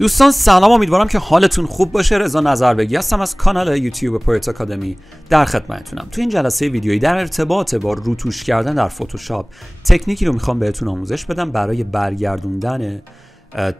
دوستان سلام امیدوارم که حالتون خوب باشه. رضا نظر بگی هستم از کانال یوتیوب پرویت آکادمی در خدمتتونم. تو این جلسه ویدیویی در ارتباط با روتوش کردن در فتوشاپ تکنیکی رو می‌خوام بهتون آموزش بدم برای برگردوندن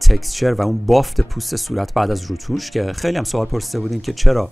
تکسچر و اون بافت پوست صورت بعد از روتوش که خیلی هم سوال پرسیده بودین که چرا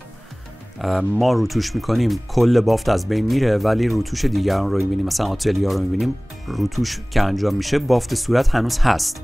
ما روتوش می‌کنیم کل بافت از بین میره ولی روتوش دیگران رو می‌بینیم. مثلا آتلیا رو می‌بینیم روتوش که انجام میشه بافت صورت هنوز هست.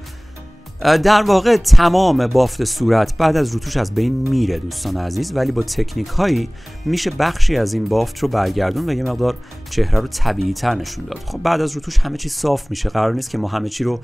در واقع تمام بافت صورت بعد از روتوش از بین میره دوستان عزیز. ولی با تکنیک هایی میشه بخشی از این بافت رو برگردون و یه مقدار چهره رو طبیعی تر نشون داد. خب بعد از روتوش همه چی صاف میشه. قرار نیست که ما همه چی رو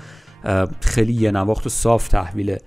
خیلی یه نواخت و صاف تحویل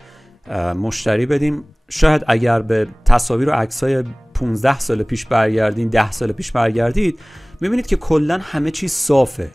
مشتری بدیم. شاید اگر به تصاویر و عکس های 15 سال پیش برگردین 10 سال پیش برگردید می‌بینید که کلا همه چی صافه.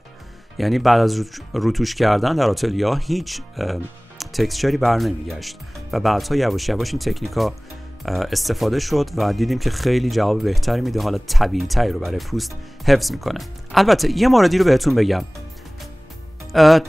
یعنی بعد از روتوش کردن در آتلیا هیچ تکسچری بر نمیگشت و بعدها یواش یواش این تکنیکا استفاده شد و دیدیم که خیلی جواب بهتری میده حالا طبیعی تری رو برای پوست حفظ می‌کنه البته یه موردی رو بهتون بگم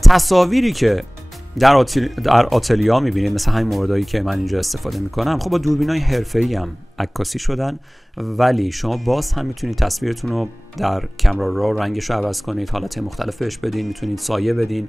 تصاویری که در. در آتلیا می‌بینید مثل همین موردهایی که من اینجا استفاده می‌کنم خب با دوربین های هم عکاسی شدن. ولی شما باز هم می‌تونید تصویرتون رو در کامرا رو رنگش رو عوض کنید حالت مختلف بهش بدین می‌تونید سایه بدین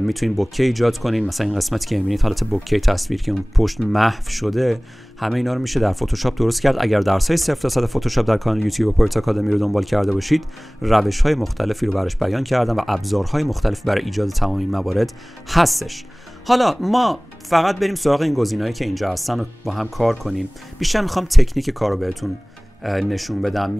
می‌تونید بوکه ایجاد کنین. مثلا این قسمتی که می‌بینید حالت بوکه تصویر که اون پشت محو شده همه اینا رو میشه در فتوشاپ درست کرد. اگر درس های 0 درصد فتوشاپ در کانال یوتیوب پورت آکادمی رو دنبال کرده باشید روش های مختلفی رو براش بیان کردم و ابزارهای مختلف برای ایجاد تمام این موارد هستش. حالا ما فقط بریم سراغ این گزینه‌ای که اینجا هستن و با هم کار کنیم. بیشتر می‌خوام تکنیک کار بهتون نشون بدم.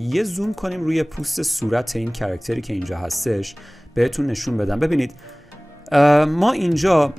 یه زوم کنیم روی پوست صورت این کرکتری که اینجا هستش. بهتون نشون بدم. ببینید ما اینجا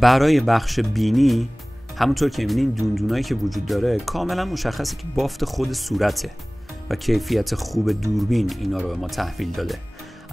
برای بخش بینی همونطور که می‌بینین دوندونایی که وجود داره کاملا مشخصه که بافت خود صورته و کیفیت خوب دوربین اینا رو به ما تحویل داده.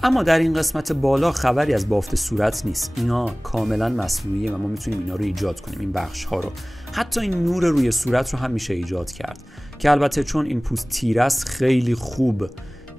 اما در این قسمت بالا خبری از بافت صورت نیست. اینا کاملا مصنوعیه و ما می‌تونیم اینا رو ایجاد کنیم این بخش ها رو. حتی این نور روی صورت رو هم میشه ایجاد کرد. که البته چون این پوست تیره است خیلی خوب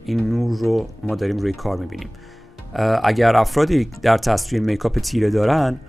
این نور رو ما داریم روی کار می‌بینیم. اگر افرادی در تصویر میکاپ تیره دارن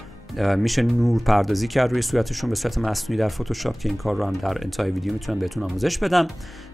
میشه نور پردازی کرد روی صورتشون به صورت مصنوعی در فتوشاپ که این کار رو هم در انتهای ویدیو می‌تونم بهتون آموزش بدم.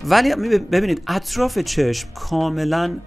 ولی ببینید اطراف چشم کاملا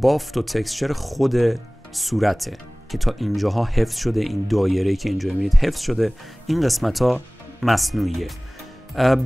بافت و تکسچر خود صورته که تا اینجاها حفظ شده این دایره که اینجا می‌بینید حفظ شده این قسمت ها مصنوعیه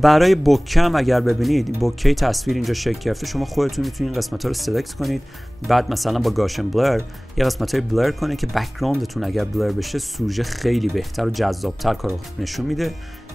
برای بوکم اگر ببینید بوکی تصویر اینجا شکل گرفته شما خودتون می‌تونید این قسمت ها رو سلکت کنید. بعد مثلا با گاشن بلر یه قسمت های بلر کنید که بکگراندتون اگر بلر بشه سوژه خیلی بهتر و جذابتر کار نشون میده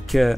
که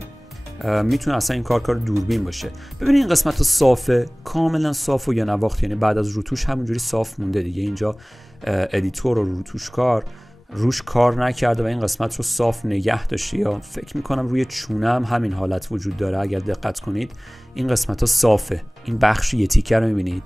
می‌تونه اصلا این کار کار دوربین باشه. ببینید این قسمت صافه کاملا صاف و یه نواخت. یعنی بعد از روتوش همونجوری صاف مونده دیگه. اینجا ادیتور و روتوش کار روش کار نکرده و این قسمت رو صاف نگه داشته. یا فکر می‌کنم روی چونه هم همین حالت وجود داره. اگر دقت کنید این قسمت ها صافه. این بخش یه تیکه رو می‌بینید.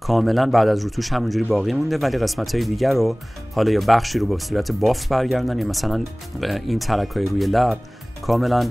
کاملا بعد از روتوش همونجوری باقی مونده. ولی قسمت های دیگر رو حالا یا بخشی رو به صورت بافت برگردن یا مثلا این ترک های روی لب کاملا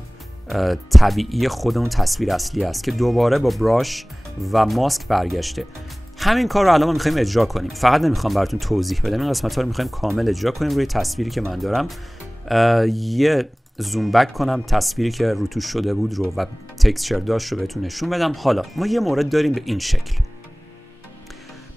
طبیعی خود اون تصویر اصلی است که دوباره با brush و ماسک برگشته. همین کار رو الان ما می‌خوایم اجرا کنیم. فقط نمی‌خوام براتون توضیح بدم. این قسمت ها رو می‌خوایم کامل اجرا کنیم روی تصویری که من دارم. یه زوم بک کنم تصویری که روتوش شده بود رو و تکسچر داشت رو بهتون نشون بدم. حالا ما یه مورد داریم به این شکل.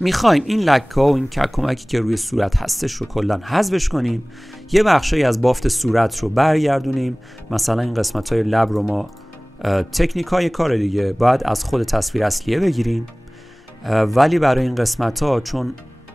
می‌خوایم این لکه و این ککمکی که روی صورت هستش رو کلا حذفش کنیم. یه بخشی از بافت صورت رو برگردونیم. مثلا این قسمت های لب رو ما تکنیک های کار دیگه باید از خود تصویر اصلیه بگیریم. ولی برای این قسمت ها چون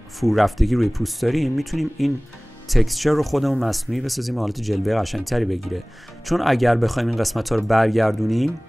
فور رفتگی روی پوست داریم می‌تونیم این تکسچر رو خودمون مصنوعی بسازیم و حالت جلوه قشنگتری بگیره. چون اگر بخوایم این قسمت ها رو برگردونیم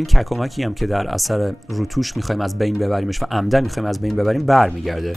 این ککمکی هم که در اثر روتوش می‌خوایم از بین ببریمش و عمدن می‌خوایم از بین ببریم برمیگرده.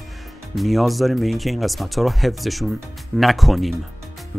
نیاز داریم به اینکه این قسمت ها رو حفظشون نکنیم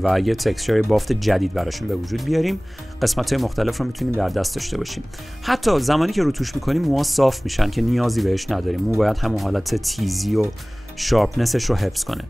و یه تکسچر بافت جدید براشون به وجود بیاریم. قسمت های مختلف رو می‌تونیم در دست داشته باشیم. حتی زمانی که روتوش می‌کنیم موها صاف میشن که نیازی بهش نداریم. مو باید همون حالت تیزی و sharpness ش رو حفظ کنه.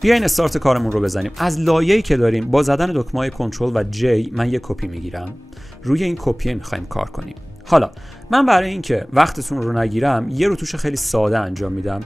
بیاین استارت کارمون رو بزنیم. از لایه‌ای که داریم با زدن دکمه کنترل و J من یه کپی می‌گیرم. روی این کپی می‌خوایم کار کنیم. حالا من برای اینکه وقتتون رو نگیرم یه روتوش خیلی ساده انجام میدم.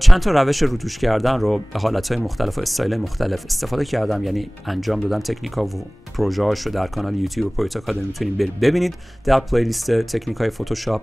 چند تا روش روتوش کردن رو به حالت های مختلف و استایل مختلف استفاده کردم. یعنی انجام دادم تکنیک ها و پروژه رو در کانال یوتیوب پرویت آکادمی می‌تونید ببینید. در playlist تکنیک های فتوشاپ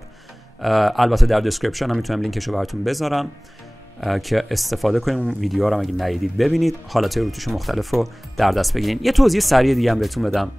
البته در description هم می‌تونم لینکش رو براتون بذارم که استفاده کنیم. اون ویدیو رو اگه ندیدید ببینید. حالت روتوش مختلف رو در دست بگیرید یه توضیح سریع دیگه هم بهتون بدم.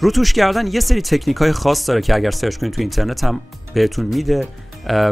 روتوش کردن یه سری تکنیک های خاص داره که اگر search کنید تو اینترنت هم بهتون میده.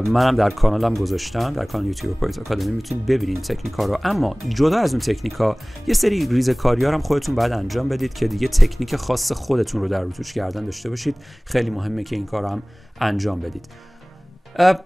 منم در کانالم گذاشتم در کانال یوتیوب پرویت آکادمی می‌تونید ببینید تکنیک ها رو. اما جدا از اون تکنیک ها یه سری ریزه کاری هم خودتون باید انجام بدید که دیگه تکنیک خاص خودتون رو در روتوش کردن داشته باشید. خیلی مهمه که این کار هم انجام بدید.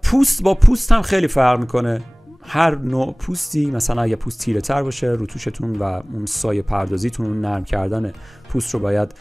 پوست با پوست هم خیلی فرق می‌کنه. هر نوع پوستی مثلا اگه پوست تیره تر باشه روتوشتون و اون سایه پردازیتون نرم کردن پوست رو باید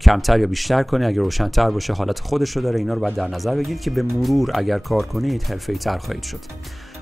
کمتر یا بیشتر کنه اگر روشنتر باشه حالت خودش رو داره. اینا رو باید در نظر بگیرید که به مرور اگر کار کنید حرفه‌ای تر خواهید شد.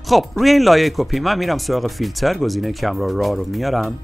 خب روی این لایه کپی من میرم سراغ فیلتر. گزینه Camera Raw رو میارم.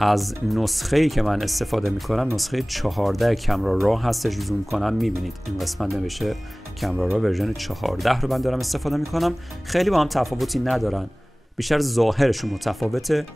از نسخه که من استفاده می‌کنم نسخه 14 Camera Raw هستش. زوم کنم می‌بینید. این قسمت نوشته Camera Raw version 14 رو من دارم استفاده می‌کنم. خیلی با هم تفاوتی ندارن. بیشتر ظاهرشون متفاوته.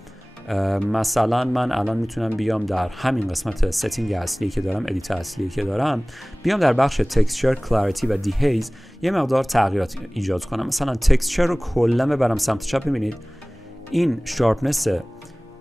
مثلا من الان می‌تونم بیام در همین قسمت setting اصلی که دارم edit اصلی که دارم بیام در بخش texture clarity و dehaze یه مقدار تغییرات ایجاد کنم. مثلا texture رو کلا ببرم سمت چپ. ببینید این sharpness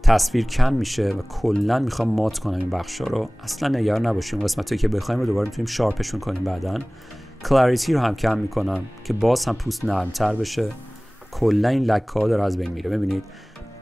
تصویر کم میشه و کلا می‌خوام مات کنم این بخش رو. اصلا نگران نباشیم. قسمتی که بخوایم رو دوباره می‌تونیم sharp شون کنیم بعدا. clarity رو هم کم می‌کنم که باز هم پوست نرمتر بشه. کلا این لکه ها داره از بین میره. ببینید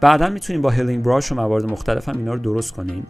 بعدا می‌تونیم با healing brush و موارد مختلف هم اینا رو درست کنیم.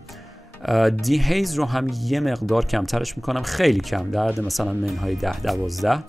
dehaze رو هم یه مقدار کمترش می‌کنم خیلی کم درد مثلا منهای 10 12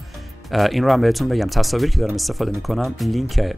این رو هم بهتون بگم. تصاویری که دارم استفاده می‌کنم link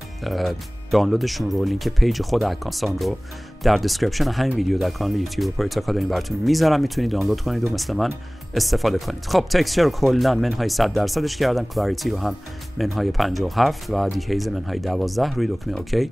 download شون رو link page خود account شان رو در description همین ویدیو در کانال یوتیوب پرویت آکادمی براتون می‌ذارم. می‌تونید دانلود کنید و مثل من استفاده کنید. خب texture رو کلا منهای 100 درصدش کردم. clarity رو هم منهای 57 و dehaze منهای 12 روی دکمه OK.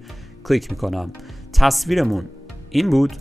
کلیک می‌کنم. تصویرمون این بود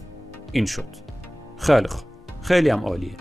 این شد. خیلی خوب. خیلی هم عالیه.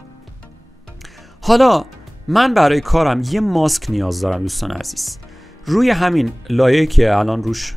حالا من برای کارم یه ماسک نیاز دارم دوستان عزیز. روی همین لایه که الان روش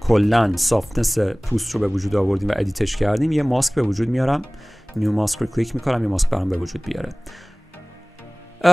کلا softness پوست رو به وجود آوردیم و edit ش کردیم یه ماسک به وجود میارم. new mask رو کلیک می‌کنم یه ماسک برام به وجود بیاره.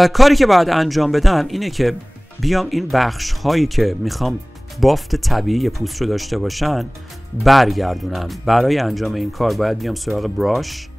کاری که باید انجام بدم اینه که بیام این بخش هایی که می‌خوام بافت طبیعی پوست رو داشته باشن برگردونم. برای انجام این کار باید بیام سراغ brush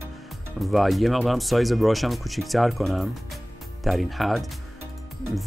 و یه مقدارم size brush م رو کوچیکتر کنم در این حد.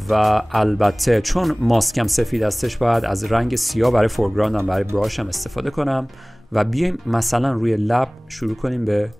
و البته چون ماسکم سفید هستش باید از رنگ سیاه برای foreground م برای brush م استفاده کنم و بیایم مثلا روی لب شروع کنیم به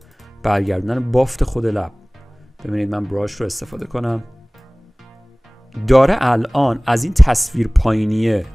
برگردوندن بافت خود لب. ببینید من brush رو استفاده کنم. داره الان از این تصویر پایینیه.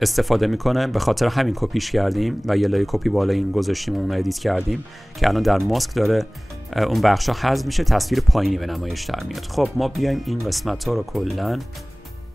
استفاده می‌کنه. به خاطر همین کپیش کردیم و یه لایه کپی بالا این گذاشتیم و اون edit کردیم که الان در ماسک داره اون بخش ها حذف میشه تصویر پایینی به نمایش در میاد. خب ما بیایم این قسمت ها رو کلا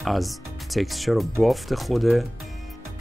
از تکسچر و بافت خود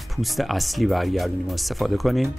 پوست اصلی برگردونیم و استفاده کنیم.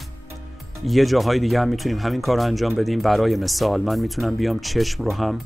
یه جاهای دیگه هم می‌تونیم همین کار رو انجام بدیم. برای مثال من می‌تونم بیام چشم رو هم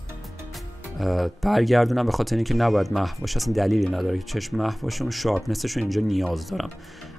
برگردونم به خاطر اینکه نباید محو باشه اصلا دلیلی نداره که چشم محو باشه اون شارپنسش رو اینجا نیاز دارم.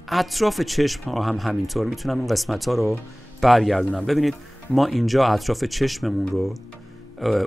اطراف چشم ها هم همینطور می‌تونم این قسمت ها رو برگردونم. ببینید ما اینجا اطراف چشممون رو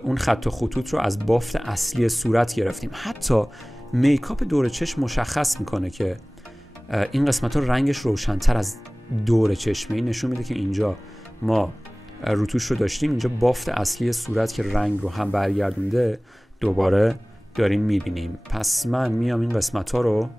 اون خط و خطوط رو از بافت اصلی صورت گرفتیم. حتی میکاپ دور چشم مشخص می‌کنه که این قسمت ها رنگش روشنتر از دور چشمه. این نشون میده که اینجا ما روتوش رو داشتیم. اینجا بافت اصلی صورت که رنگ رو هم برگردونده دوباره داریم می‌بینیم. پس من میام این قسمت ها رو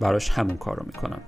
براش همون کار رو می‌کنم.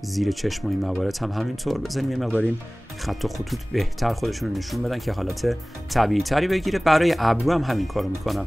زیر چشم و این موارد هم همینطور بزنیم. یه مقدار خط و خطوط بهتر خودشون رو نشون بدن که حالت طبیعی تری بگیره. برای ابرو هم همین کارو می‌کنم.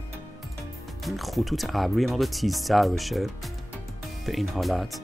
این خطوط ابرو یه مقدار تیزتر باشه به این حالت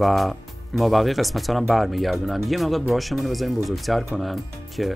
و ما بقیه قسمت ها رو برمیگردونم. یه مقدار براشمون رو بذاریم بزرگتر کنم که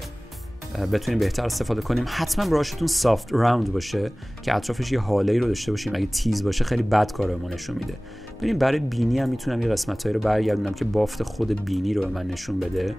بتونیم بهتر استفاده کنیم. حتما براشتون سافت راوند باشه که اطرافش یه حاله ای رو داشته باشیم. اگه تیز باشه خیلی بد کارمون نشون میده. ببین برای بینی هم می‌تونم یه قسمت رو برگردونم که بافت خود بینی رو به من نشون بده.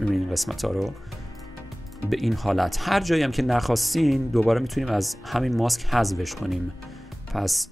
این قسمت ها رو به این حالت. هر جایی هم که نخواستین دوباره می‌تونیم از همین ماسک حذفش کنیم. پس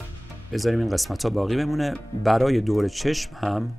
بذاریم این قسمت ها باقی بمونه. برای دور چشم هم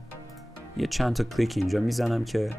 یه چند تا کلیک اینجا می‌زنم که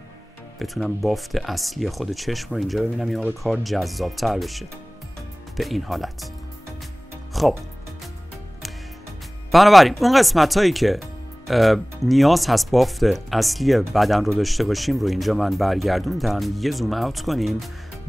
بتونم بافت اصلی خود چشم رو اینجا ببینم یه موقع کار جذابتر بشه. به این حالت. خب. بنابراین اون قسمت هایی که نیاز هست بافت اصلی بدن رو داشته باشیم رو اینجا من برگردوندم. یه زوم اوت کنیم.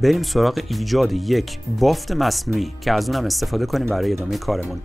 بریم سراغ ایجاد یک بافت مصنوعی که از اونم استفاده کنیم برای ادامه کارمون.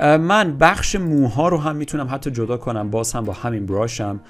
من بخش موها رو هم می‌تونم حتی جدا کنم. باز هم با همین براشم.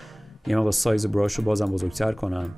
یه موقع سایز براش رو بازم بزرگتر کنم.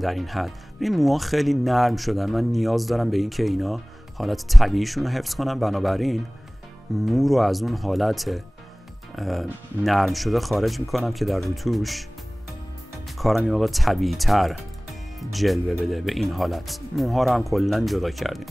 در این حد. این موها خیلی نرم شدن. من نیاز دارم به اینکه اینا حالت طبیعیشون رو حفظ کنم بنابراین مو رو از اون حالت نرم شده خارج می‌کنم که در روتوش کارم یه موقع طبیعی تر جلوه بده به این حالت. موها رو هم کلا جدا کردیم.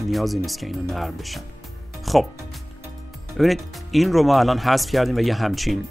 نیازی نیست که اینو نرم بشن. خب ببینید این رو ما الان حذف کردیم و یه همچین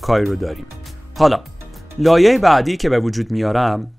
کاری رو داریم. حالا لایه بعدی که به وجود میارم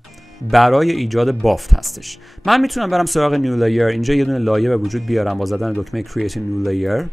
برای ایجاد بافت هستش. من می‌تونم برم سراغ new layer اینجا یه دونه لایه به وجود بیارم با زدن دکمه create new layer.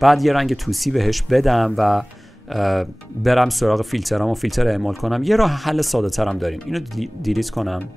بعد یه رنگ توسی بهش بدم و برم سراغ فیلترام و فیلتر اعمال کنم. یه راه حل ساده ترم داریم. اینو delete کنم.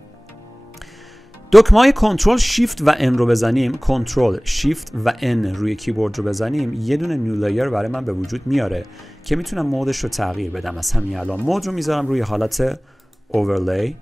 دکمه control shift و N رو بزنیم. control shift و N روی کیبورد رو بزنیم. یه دونه new layer برای من به وجود میاره که می‌تونم mode ش رو تغییر بدم. از همین الان mode رو می‌ذارم روی حالت overlay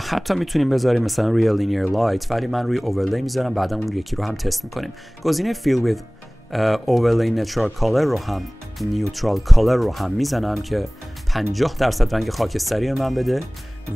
حتی می‌تونیم بذاریم مثلا روی linear light ولی من روی overlay می‌ذارم. بعدا اون یکی رو هم تست می‌کنیم. گزینه fill with overlay natural color رو هم neutral color رو هم می‌زنم که 50 درصد رنگ خاکستری من بده.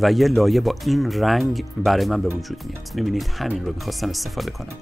و یه لایه با این رنگ برای من به وجود میاد. می‌بینید همین رو می‌خواستم استفاده کنم.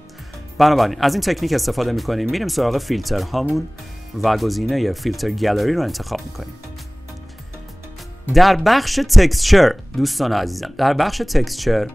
بنابراین از این تکنیک استفاده می‌کنیم. میریم سراغ فیلتر هامون و گزینه filter gallery رو انتخاب می‌کنیم. در بخش texture دوستان عزیزم در بخش texture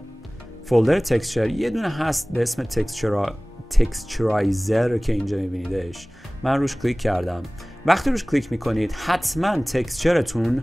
folder texture یه دونه هست به اسم texture texturizer که اینجا میبینیدش. من روش کلیک کردم. وقتی روش کلیک می‌کنید حتما texture تون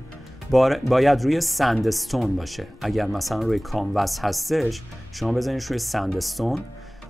باید روی sandstone باشه. اگر مثلا روی canvas هستش شما بزنید روی sandstone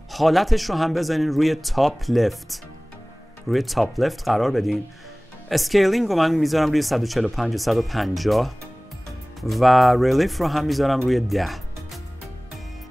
حالتش رو هم بزنین روی top left روی top left قرار بدین. scaling رو من می‌ذارم روی 145 و 150 و relief رو هم می‌ذارم روی 10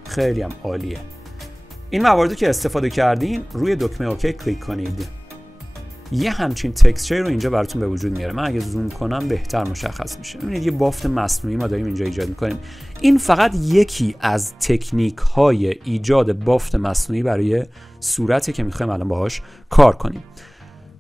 خیلی هم عالیه. این مواردی که استفاده کردین روی دکمه OK کلیک کنید. یه همچین texture رو اینجا براتون به وجود میاره. من اگه زوم کنم بهتر مشخص میشه. ببینید یه بافت مصنوعی ما داریم اینجا ایجاد می‌کنیم. این فقط یکی از تکنیک های ایجاد بافت مصنوعی برای صورتی که می‌خوایم الان باهاش کار کنیم.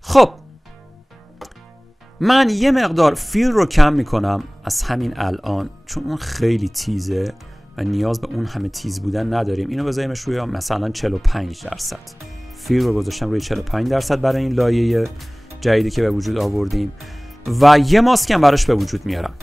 خب من یه مقدار فیل رو کم می‌کنم از همین الان چون اون خیلی تیزه و نیاز به اون همه تیز بودن نداریم. اینو بذاریمش روی مثلا 45 درصد. فیل رو گذاشتم روی 45 درصد برای این لایه جدیدی که به وجود آوردیم. و یه ماسک هم براش به وجود میارم.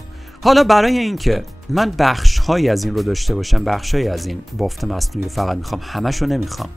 حالا برای اینکه من بخش هایی از این رو داشته باشم بخش از این بافت مصنوعی رو فقط می‌خوام همش رو نمی‌خوام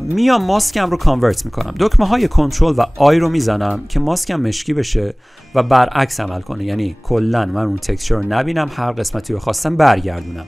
میام ماسکم رو کانورت می‌کنم. دکمه های کنترل و آی رو می‌زنم که ماسکم مشکی بشه و برعکس عمل کنه. یعنی کلا من اون تکسچر رو نبینم هر قسمتی رو خواستم برگردونم.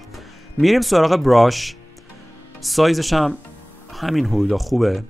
میریم سراغ براش سایزش هم همین حدودا خوبه.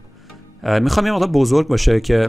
می‌خوام یه مقدار بزرگ باشه که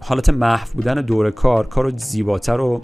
حالت محو بودن دور کار کار زیباتر و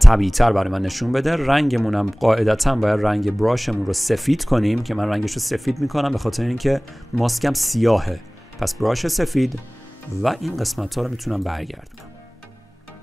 طبیعیتر برای من نشون بده. رنگمونم قاعدتا باید رنگ براشمون رو سفید کنیم که من رنگش رو سفید می‌کنم به خاطر اینکه ماسکم سیاهه. پس براش سفید و این قسمت ها رو می‌تونم برگردونم.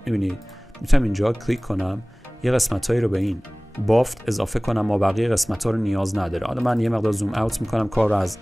می‌بینید می‌تونم اینجا کلیک کنم. یه قسمت هایی رو به این بافت اضافه کنم. ما بقیه قسمت ها رو نیاز نداره. حالا من یه مقدار زوم اوت می‌کنم. کار رو از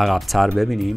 عقبتر ببینیم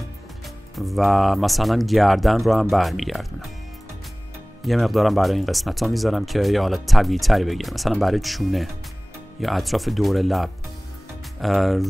و مثلا گردن رو هم برمیگردونم. یه مقدارم برای این قسمت ها می‌ذارم که یه حالت طبیعی تری بگیره مثلا برای چونه یا اطراف دور لب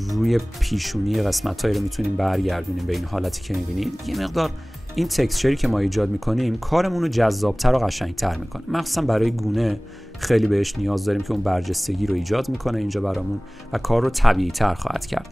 روی پیشونی قسمت هایی رو می‌تونیم برگردونیم به این حالتی که می‌بینید. یه مقدار این تکسچری که ما ایجاد می‌کنیم کارمون رو جذابتر و قشنگتر می‌کنه. مخصوصا برای گونه خیلی بهش نیاز داریم که اون برجستگی رو ایجاد می‌کنه اینجا برامون و کار رو طبیعی تر خواهد کرد.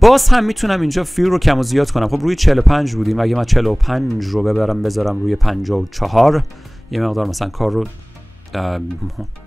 باز هم می‌تونم اینجا فیل رو کم و زیاد کنم. خب روی 45 بودیم. اگه من 45 رو ببرم بذارم روی 54 یه مقدار مثلا کار رو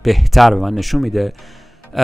بهتر به من نشون میده.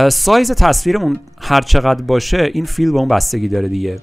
سایز تصویرمون هر چقدر باشه این فیل به اون بستگی داره دیگه.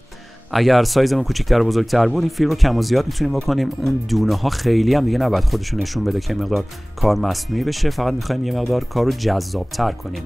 اگر سایزمون کوچیک‌تر و بزرگتر بود این فیل رو کم و زیاد می‌تونیم بکنیم. اون دونه ها خیلی هم دیگه نباید خودشون نشون بده که مقدار کار مصنوعی بشه. فقط می‌خوایم یه مقدار کار رو جذابتر کنیم.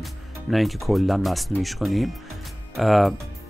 نه اینکه کلا مصنوعیش کنیم.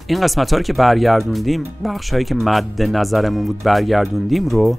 این قسمت ها رو که برگردوندیم بخش هایی که مد نظرمون بود برگردوندیم رو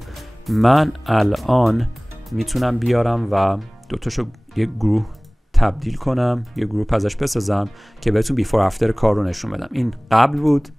من الان می‌تونم بیارم و دوتاشو یه گروه تبدیل کنم یه گروه ازش بسازم که بهتون بیفور افتر کار رو نشون بدم. این قبل بود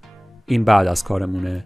این بعد از کارمونه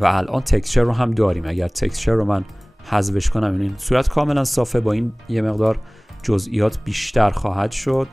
و الان تکسچر رو هم داریم. اگر تکسچر رو من حذفش کنم این صورت کاملا صافه با این یه مقدار جزئیات بیشتر خواهد شد.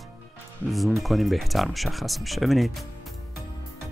زوم کنیم بهتر مشخص میشه. ببینید.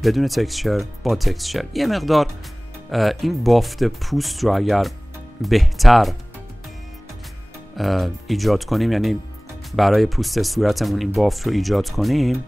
بدون تکسچر با تکسچر. یه مقدار این بافت پوست رو اگر بهتر ایجاد کنیم یعنی برای پوست صورتمون این بافت رو ایجاد کنیم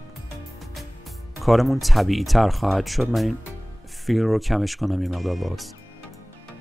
کارمون طبیعی تر خواهد شد. من این فیل رو کمش کنم یه مقدار باز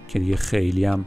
که دیگه خیلی هم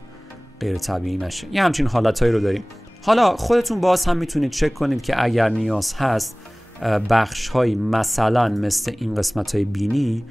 غیر طبیعی نشه. یه همچین حالتهایی رو داریم. حالا خودتون باز هم می‌تونید چک کنید که اگر نیاز هست بخش های مثلا مثل این قسمت های بینی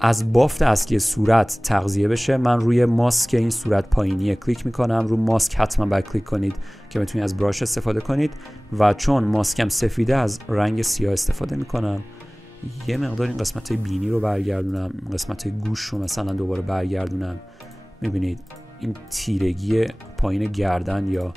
از بافت اصلی صورت تغذیه بشه. من روی ماسک این صورت پایینی کلیک می‌کنم. رو ماسک حتما باید کلیک کنید که بتونید از براش استفاده کنید. و چون ماسکم سفیده از رنگ سیاه استفاده می‌کنم. یه مقدار این قسمت های بینی رو برگردونم. قسمت های گوش رو مثلا دوباره برگردونم. می‌بینید این تیرگی پایین گردن یا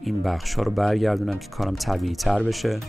این بخش ها رو برگردونم که کارم طبیعی تر بشه.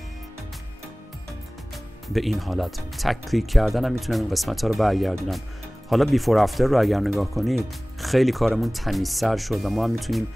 به این حالت. تک کلیک کردنم می‌تونم این قسمت ها رو برگردونم. حالا بیفور افتر رو اگر نگاه کنید خیلی کارمون تمیزتر شد و ما هم می‌تونیم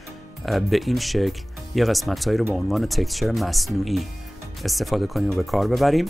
به این شکل یه قسمت هایی رو با عنوان تکسچر مصنوعی استفاده کنیم و به کار ببریم.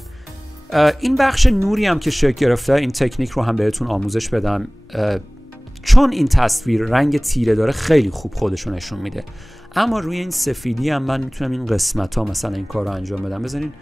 این بخش نوری هم که شکل گرفته این تکنیک رو هم بهتون آموزش بدم. چون این تصویر رنگ تیره داره خیلی خوب خودشون نشون میده. اما روی این سفیدی هم من می‌تونم این قسمت ها مثلا این کار رو انجام بدم. بزنین.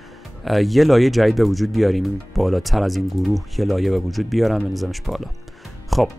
یه لایه جدید به وجود بیاریم بالاتر از این گروه یه لایه به وجود بیارم بنظامش بالا. خب.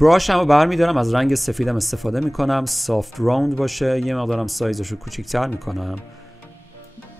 براش هم برمیدارم از رنگ سفیدم استفاده می‌کنم. سافت راوند باشه یه مقدارم سایزش رو کوچیکتر می‌کنم.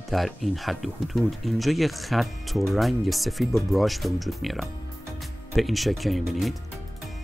در این حد و حدود. اینجا یه خط و رنگ سفید با brush به وجود میارم. به این شکل می‌بینید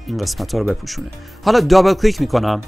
این قسمت ها رو بپوشونه. حالا double click می‌کنم.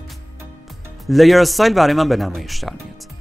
layer style برای من به نمایش در میاد.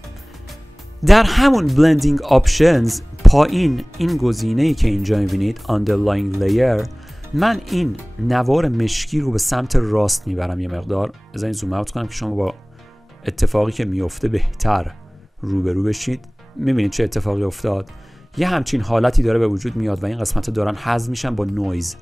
در همون blending options پایین این گزینه ای که اینجا می‌بینید underlying layer من این نوار مشکی رو به سمت راست می‌برم یه مقدار. بذارین zoom out کنم که شما با اتفاقی که میفته بهتر روبرو بشید. می‌بینید چه اتفاقی افتاد؟ یه همچین حالتی داره به وجود میاد و این قسمت دارن حذف میشن با نویز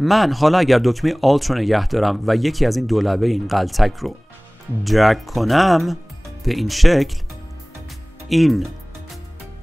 من حالا اگر دکمه Alt رو نگه دارم و یکی از این دولبه این غلتک رو drag کنم به این شکل این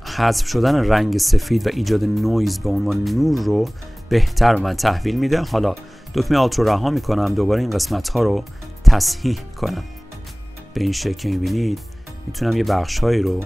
حذف شدن رنگ سفید و ایجاد نویز به عنوان نور رو بهتر من تحویل میده. حالا دکمه آلت رو رها می‌کنم دوباره این قسمت ها رو تصحیح کنم. به این شکل می‌بینید می‌تونم یه بخش هایی رو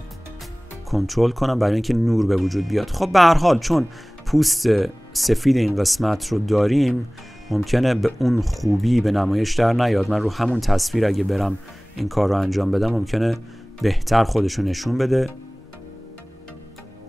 کنترل کنم برای اینکه نور به وجود بیاد. خب به هر حال چون پوست سفید این قسمت رو داریم ممکنه به اون خوبی به نمایش در نیاد. من رو همون تصویر اگه برم این کار رو انجام بدم ممکنه بهتر خودش رو نشون بده.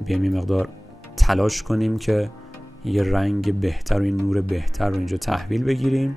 بیایم یه مقدار تلاش کنیم که یه رنگ بهتر و این نور بهتر رو اینجا تحویل بگیریم.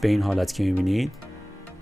به این حالت که می‌بینید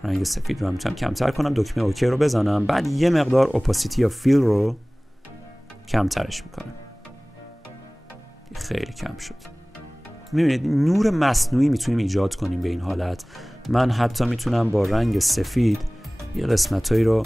رنگ سفید رو می‌تونم کمتر کنم. دکمه اوکی رو بزنم. بعد یه مقدار اپاسیتی یا فیل رو کمترش می‌کنم. خیلی کم شد. می‌بینید نور مصنوعی می‌تونیم ایجاد کنیم به این حالت. من حتی می‌تونم با رنگ سفید یه قسمتهایی رو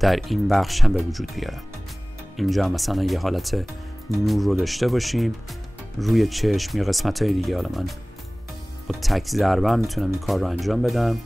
در این بخش هم به وجود بیارم. اینجا مثلا یه حالت نور رو داشته باشیم روی چشم یا قسمت های دیگه. حالا من با تک ضربه می‌تونم این کار رو انجام بدم.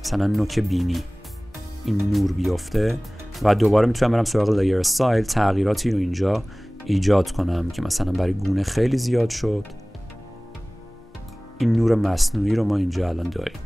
مثلا نوک بینی. این نور بیفته و دوباره می‌تونم برم سراغ layer style تغییراتی رو اینجا ایجاد کنم که مثلا برای گونه خیلی زیاد شد. این نور مصنوعی رو ما اینجا الان داریم.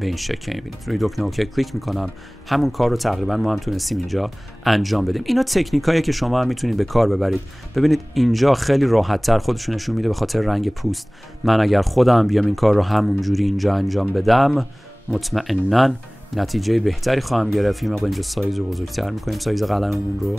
به این شکل می‌بینید. روی دکمه OK کلیک می‌کنم. همون کار رو تقریبا ما هم تونستیم اینجا انجام بدیم. اینا تکنیکایی که شما هم می‌تونید به کار ببرید. ببینید اینجا خیلی راحت تر خودشون نشون میده به خاطر رنگ پوست. من اگر خودم بیام این کار رو همون جوری اینجا انجام بدم مطمئنا نتیجه بهتری خواهم گرفت. این اینجا سایز رو بزرگتر می‌کنیم. سایز قلممون رو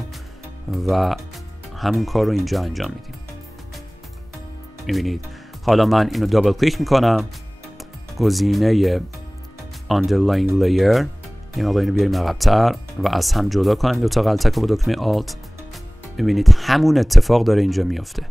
و همون کار رو اینجا انجام میدیم. می‌بینید؟ حالا من اینو دابل کلیک می‌کنم. گزینه underlying layer. این مقدار اینو بیاریم عقبتر و از هم جدا کنم دو تا غلطک با دکمه alt. می‌بینید همون اتفاق داره اینجا میافته.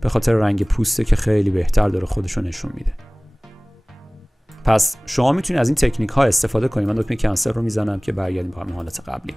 به خاطر رنگ پوسته که خیلی بهتر داره خودشو نشون میده. پس شما می‌تونید از این تکنیک ها استفاده کنید. من دکمه کنسل رو می‌زنم که برگردیم به همین حالت قبلی.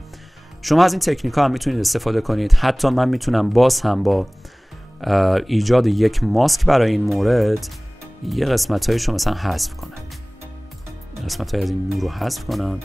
شما از این تکنیک ها هم می‌تونید استفاده کنید. حتی من می‌تونم باز هم با ایجاد یک ماسک برای این مورد یه قسمت هایش رو مثلا حذف کنم. قسمت های از این نور رو حذف کنم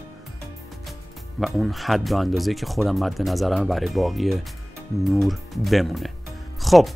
و اون حد و اندازه که خودم مد نظرم برای باقی نور بمونه. خب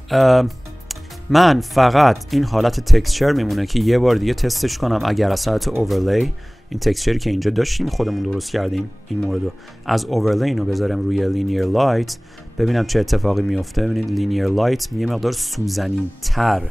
من فقط این حالت texture میمونه که یه بار دیگه تستش کنم اگر از حالت overlay این texture ی که اینجا داشتیم خودمون درست کردیم این مورد رو. از overlay اینو بذارم روی linear light ببینم چه اتفاقی میفته. ببینید linear light یه مقدار سوزنی تر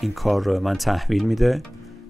این کار رو من تحویل میده.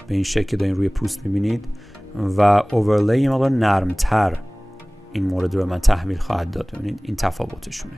به این شکل که دارین روی پوست می‌بینید. و overlay یه مقدار نرمتر این مورد رو من تحویل خواهد داد. ببینید این تفاوتشونه.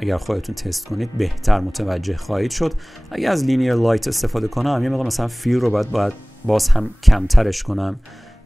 اگر خودتون تست کنید بهتر متوجه خواهید شد. اگر از linear light استفاده کنم یه مقدار مثلا fill رو باید باید باز هم کمترش کنم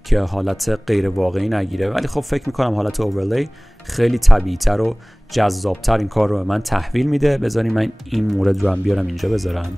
که حالت غیر واقعی نگیره. ولی خب فکر می‌کنم حالت overlay خیلی طبیعیتر و جذابتر این کار رو به من تحویل میده. بذاریم من این مورد رو هم بیارم اینجا بذارم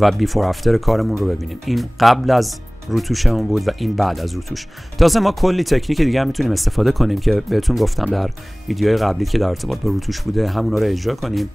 و بیفور افتر کارمون رو ببینیم. این قبل از روتوشمون بود و این بعد از روتوش. تازه ما کلی تکنیک دیگه هم می‌تونیم استفاده کنیم که بهتون گفتم در ویدیوهای قبلی که در ارتباط با روتوش بوده همون رو اجرا کنیم.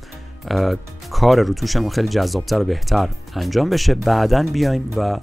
کار روتوشمون خیلی جذابتر و بهتر انجام بشه. بعدا بیایم و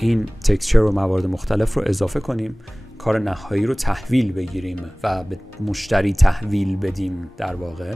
این تکسچر و موارد مختلف رو اضافه کنیم. کار نهایی رو تحویل بگیریم و به مشتری تحویل بدیم در واقع.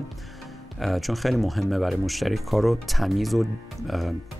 چون خیلی مهمه برای مشتری کار رو تمیز و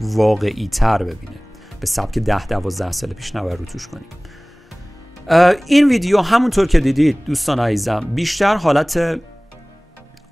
واقعی تر ببینه. به سبک 10 12 سال پیش نباید رو توش کنیم. این ویدیو همونطور که دیدید دوستان عزیزم بیشتر حالت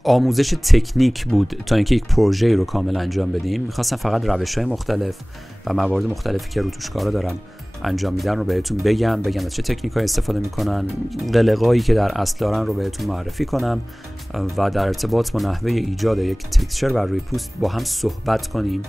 آموزش تکنیک بود تا اینکه یک پروژه رو کامل انجام بدیم. می‌خواستم فقط روش های مختلف و موارد مختلفی که رو توش کارا دارم انجام میدن رو بهتون بگم بگم از چه تکنیک های استفاده می‌کنن قلق‌هایی که در اصل دارن رو بهتون معرفی کنم و در ارتباط با نحوه ایجاد یک texture بر روی پوست با هم صحبت کنیم.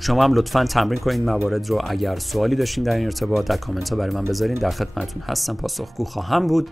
شما هم لطفا تمرین کنید موارد رو اگر سوالی داشتین در این ارتباط در کامنت ها برای من بذارین. در خدمتتون هستم. پاسخگو خواهم بود.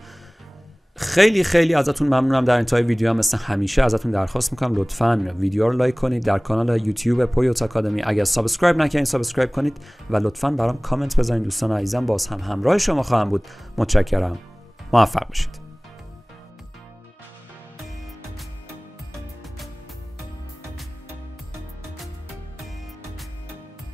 خیلی خیلی ازتون ممنونم. در انتهای ویدیو هم مثل همیشه ازتون درخواست می‌کنم. لطفا ویدیو رو like کنید. در کانال یوتیوب Pivot Academy اگر subscribe نکردید subscribe کنید و لطفا برام کامنت بذارین. دوستان عزیزم باز هم همراه شما خواهم بود. متشکرم. موفق باشید.